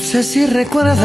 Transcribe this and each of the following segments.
sé si recuerdas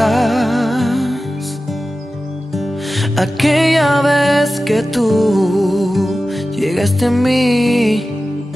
aquella vez que tú llegaste a mí.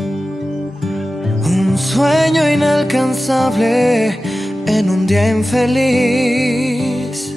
Un sueño inalcanzable en un día infeliz.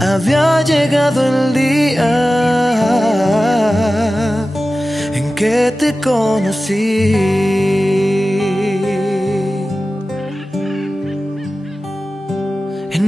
Había llegado el día en que te conocí.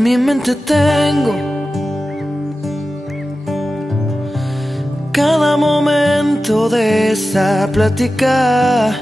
Mi mente tengo cada momento de esa plática.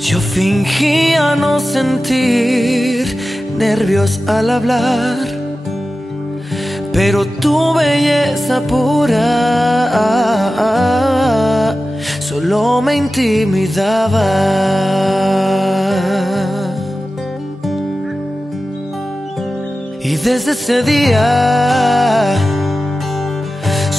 Yo fingía no sentir nervios al hablar, pero tu belleza pura solo me intimidaba. Y desde ese día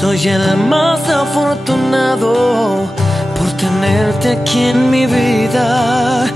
soy el más afortunado por tenerte aquí en mi vida.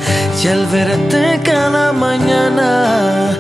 Y al verte cada mañana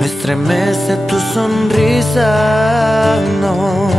me estremece tu sonrisa. No.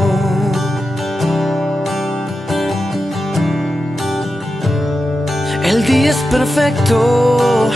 El día es perfecto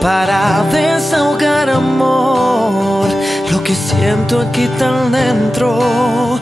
para desahogar amor lo que siento aquí tan dentro.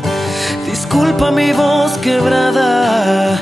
Disculpa mi voz quebrada,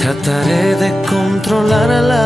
trataré de controlarla.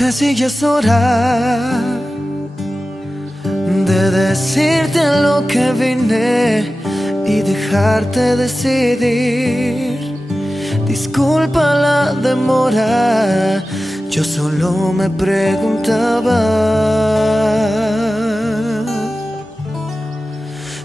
Ya es hora de decirte lo que vine y dejarte decidir. Disculpa la demora, yo solo me preguntaba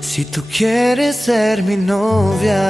si tú quieres ser mi novia.